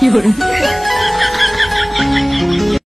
有人